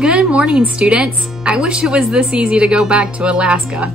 Good morning, students. I wish it was this easy to go back to Alaska,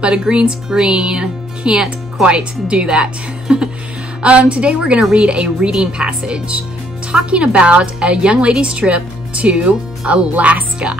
but a green screen can't quite do that. um, today we're gonna read a reading passage talking about a young lady's trip to Alaska.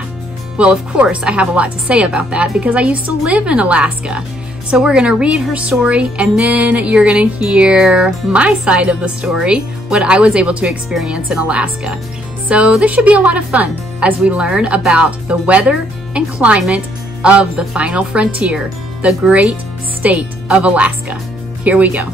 Well, of course, I have a lot to say about that because I used to live in Alaska. So we're gonna read her story and then you're gonna hear my side of the story, what I was able to experience in Alaska. So this should be a lot of fun as we learn about the weather and climate of the final frontier, the great state of Alaska. Here we go.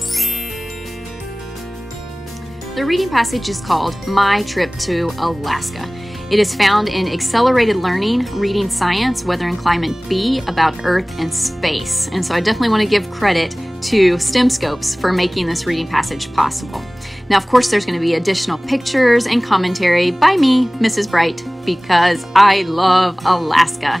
The reading passage is called My Trip to Alaska. It is found in Accelerated Learning, Reading Science, Weather and Climate B about Earth and Space. And so I definitely want to give credit to STEMscopes for making this reading passage possible. Now, of course, there's going to be additional pictures and commentary by me, Mrs. Bright, because I love Alaska,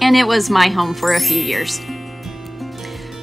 and it was my home for a few years.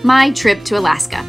My trip to Alaska.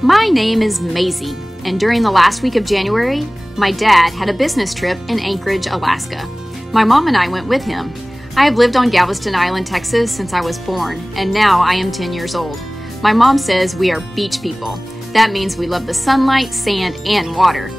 My name is Maisie, and during the last week of January, my dad had a business trip in Anchorage, Alaska. My mom and I went with him. I have lived on Galveston Island, Texas since I was born, and now I am 10 years old. My mom says we are beach people. That means we love the sunlight, sand, and water.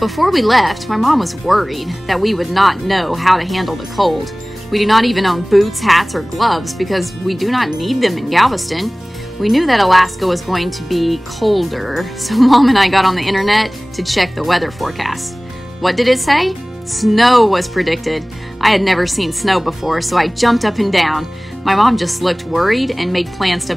Before we left, my mom was worried that we would not know how to handle the cold. We do not even own boots, hats, or gloves because we do not need them in Galveston. We knew that Alaska was going to be colder, so mom and I got on the internet to check the weather forecast. What did it say? Snow was predicted. I had never seen snow before, so I jumped up and down. My mom just looked worried and made plans to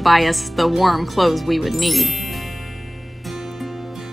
buy us the warm clothes we would need.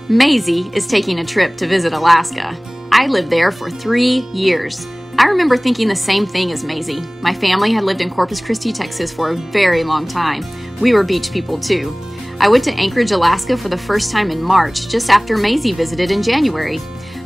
Maisie is taking a trip to visit Alaska. I lived there for three years. I remember thinking the same thing as Maisie. My family had lived in Corpus Christi, Texas for a very long time. We were beach people too. I went to Anchorage, Alaska for the first time in March, just after Maisie visited in January.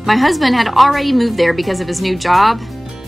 My husband had already moved there because of his new job.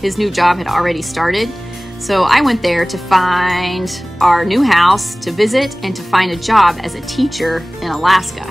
His new job had already started. So I went there to find our new house, to visit, and to find a job as a teacher in Alaska.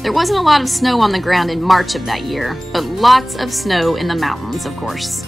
There wasn't a lot of snow on the ground in March of that year, but lots of snow in the mountains, of course.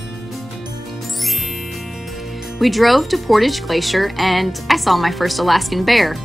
We drove to Portage Glacier and I saw my first Alaskan bear.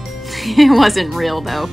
it wasn't real though.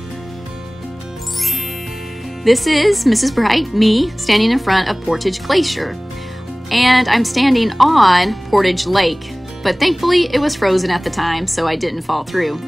This is Mrs. Bright, me, standing in front of Portage Glacier. And I'm standing on Portage Lake, but thankfully it was frozen at the time, so I didn't fall through.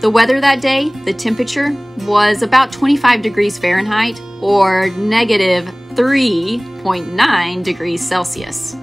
The weather that day, the temperature was about 25 degrees Fahrenheit or negative 3.9 degrees Celsius.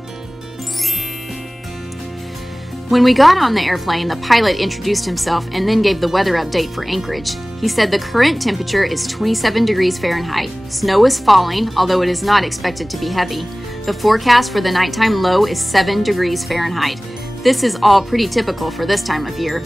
When we got on the airplane, the pilot introduced himself and then gave the weather update for Anchorage. He said the current temperature is 27 degrees Fahrenheit. Snow is falling, although it is not expected to be heavy. The forecast for the nighttime low is 7 degrees Fahrenheit. This is all pretty typical for this time of year.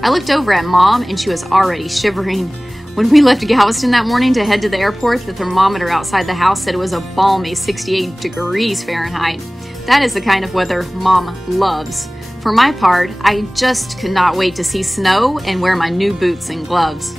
I looked over at mom and she was already shivering. When we left Galveston that morning to head to the airport, the thermometer outside the house said it was a balmy 68 degrees Fahrenheit. That is the kind of weather mom loves. For my part, I just could not wait to see snow and wear my new boots and gloves.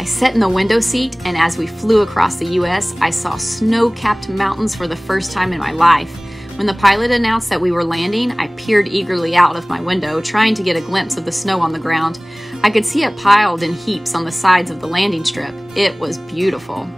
I sat in the window seat, and as we flew across the US, I saw snow capped mountains for the first time in my life. When the pilot announced that we were landing, I peered eagerly out of my window, trying to get a glimpse of the snow on the ground. I could see it piled in heaps on the sides of the landing strip. It was beautiful.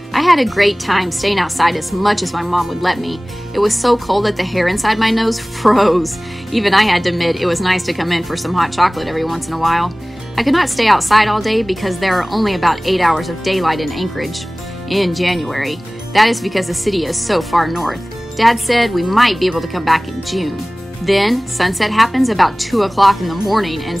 I had a great time staying outside as much as my mom would let me. It was so cold that the hair inside my nose froze. Even I had to admit it was nice to come in for some hot chocolate every once in a while. I could not stay outside all day because there are only about 8 hours of daylight in Anchorage in January. That is because the city is so far north. Dad said we might be able to come back in June. Then sunset happens about 2 o'clock in the morning and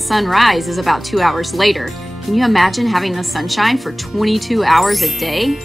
sunrise is about 2 hours later. Can you imagine having the sunshine for 22 hours a day?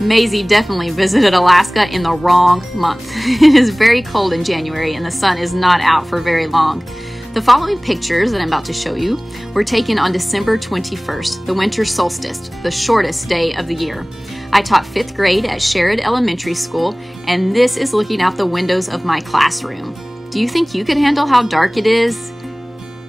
Maisie definitely visited Alaska in the wrong month. it is very cold in January and the sun is not out for very long. The following pictures that I'm about to show you were taken on December 21st, the winter solstice, the shortest day of the year. I taught fifth grade at Sherrod Elementary School, and this is looking out the windows of my classroom. Do you think you could handle how dark it is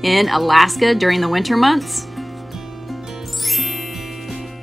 in Alaska during the winter months?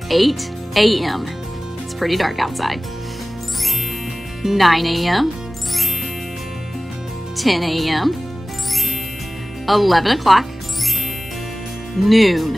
8 a.m It's pretty dark outside. 9 a.m., 10 a.m., 11 o'clock, noon,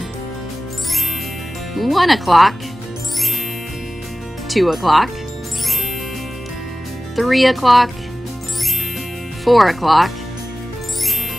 1 o'clock, 2 o'clock, 3 o'clock, 4 o'clock,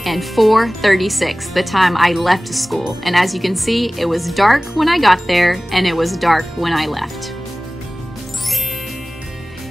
and 4.36, the time I left school. And as you can see, it was dark when I got there and it was dark when I left.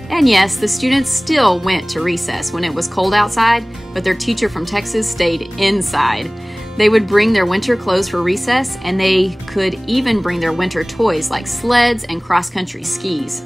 And yes, the students still went to recess when it was cold outside, but their teacher from Texas stayed inside. They would bring their winter clothes for recess, and they could even bring their winter toys like sleds and cross country skis.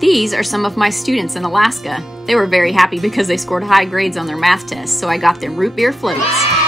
These are some of my students in Alaska. They were very happy because they scored high grades on their math tests, so I got them root beer floats.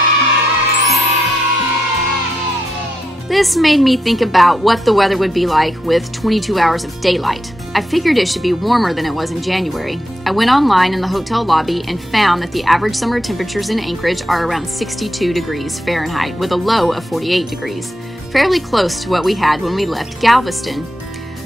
This made me think about what the weather would be like with 22 hours of daylight. I figured it should be warmer than it was in January. I went online in the hotel lobby and found that the average summer temperatures in Anchorage are around 62 degrees Fahrenheit with a low of 48 degrees, fairly close to what we had when we left Galveston.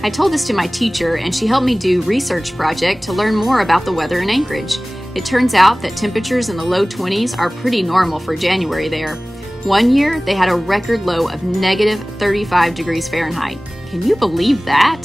I told this to my teacher and she helped me do research project to learn more about the weather in Anchorage. It turns out that temperatures in the low 20s are pretty normal for January there. One year, they had a record low of negative 35 degrees Fahrenheit. Can you believe that?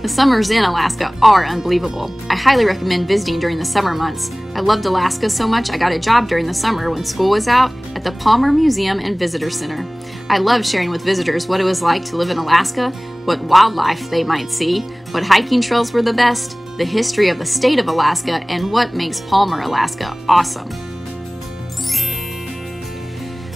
The summers in Alaska are unbelievable. I highly recommend visiting during the summer months. I loved Alaska so much I got a job during the summer when school was out at the Palmer Museum and Visitor Center. I love sharing with visitors what it was like to live in Alaska, what wildlife they might see, what hiking trails were the best, the history of the state of Alaska, and what makes Palmer, Alaska awesome.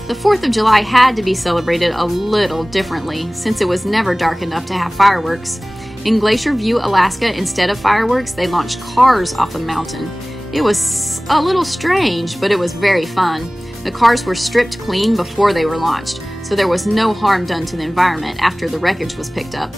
The 4th of July had to be celebrated a little differently since it was never dark enough to have fireworks. In Glacier View, Alaska, instead of fireworks, they launched cars off the mountain. It was a little strange, but it was very fun. The cars were stripped clean before they were launched, so there was no harm done to the environment after the wreckage was picked up.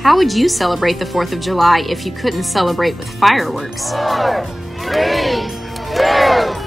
How would you celebrate the 4th of July if you couldn't celebrate with fireworks? Four, three, two,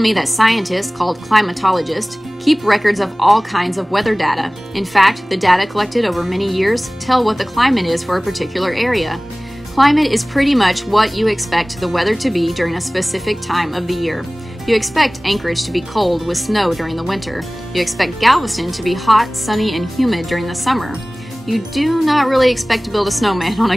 told me that scientists, called climatologists, keep records of all kinds of weather data. In fact, the data collected over many years tell what the climate is for a particular area. Climate is pretty much what you expect the weather to be during a specific time of the year. You expect Anchorage to be cold with snow during the winter. You expect Galveston to be hot, sunny, and humid during the summer. You do not really expect to build a snowman on a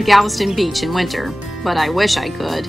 Galveston beach in winter, but I wish I could.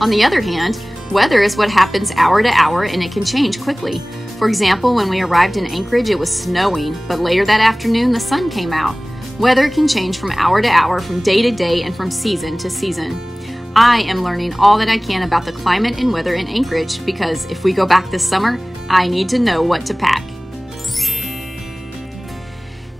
On the other hand, weather is what happens hour to hour and it can change quickly. For example, when we arrived in Anchorage, it was snowing, but later that afternoon the sun came out. Weather can change from hour to hour, from day to day, and from season to season. I am learning all that I can about the climate and weather in Anchorage because if we go back this summer, I need to know what to pack.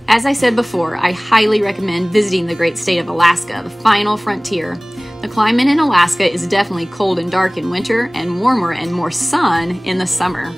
As I said before, I highly recommend visiting the great state of Alaska, the final frontier. The climate in Alaska is definitely cold and dark in winter and warmer and more sun in the summer.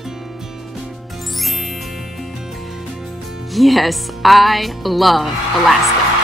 Yes, I love Alaska.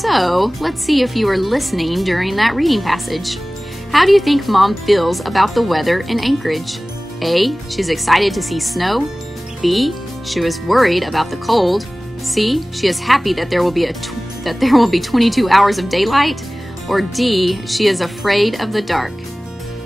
So, let's see if you were listening during that reading passage. How do you think mom feels about the weather in Anchorage? A. She's excited to see snow. B. She was worried about the cold. C. She is happy that there will be a that there will be 22 hours of daylight? Or D, she is afraid of the dark?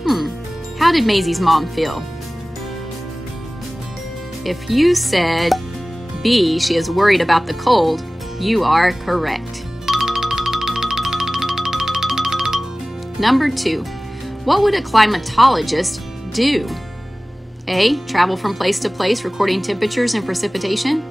Hmm, how did Maisie's mom feel? If you said B, she is worried about the cold, you are correct. Number two, what would a climatologist do? A. Travel from place to place recording temperatures and precipitation.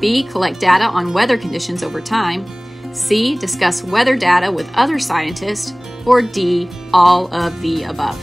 B. Collect data on weather conditions over time. C. Discuss weather data with other scientists. Or D. All of the above.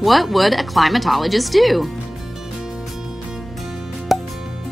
What would a climatologist do?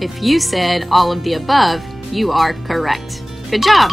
If you said all of the above, you are correct. Good job!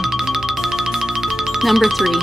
Number three,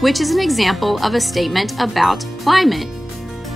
which is an example of a statement about climate.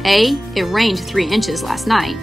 A. It rained 3 inches last night.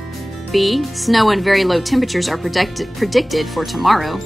B. Snow and very low temperatures are predicted, predicted for tomorrow.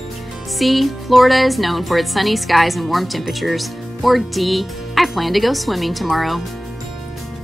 C. Florida is known for its sunny skies and warm temperatures. Or D. I plan to go swimming tomorrow.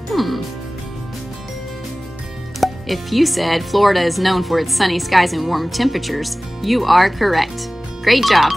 Hmm. If you said Florida is known for its sunny skies and warm temperatures, you are correct. Great job.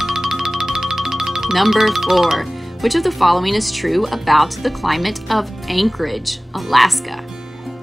Number four. Which of the following is true about the climate of Anchorage, Alaska?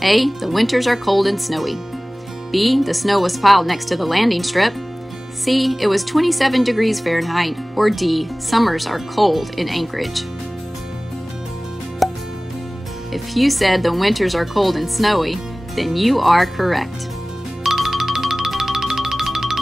A. The winters are cold and snowy. B. The snow was piled next to the landing strip. C. It was 27 degrees Fahrenheit. Or D. Summers are cold in Anchorage. If you said the winters are cold and snowy, then you are correct.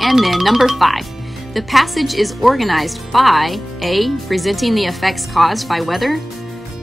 And then number five. The passage is organized by A. Presenting the effects caused by weather,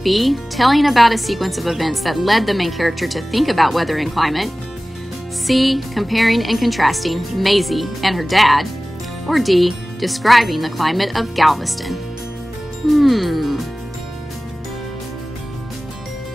B. Telling about a sequence of events that led the main character to think about weather and climate, C. Comparing and contrasting Maisie and her dad, or D. Describing the climate of Galveston. Hmm.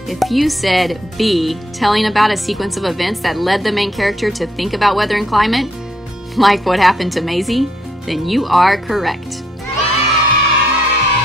If you said B, telling about a sequence of events that led the main character to think about weather and climate, like what happened to Maisie, then you are correct.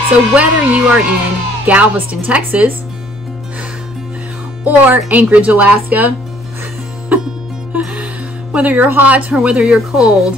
So whether you are in Galveston, Texas, or Anchorage, Alaska, whether you're hot or whether you're cold,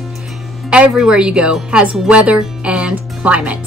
everywhere you go has weather and climate.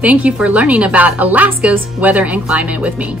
Thank you for learning about Alaska's weather and climate with me.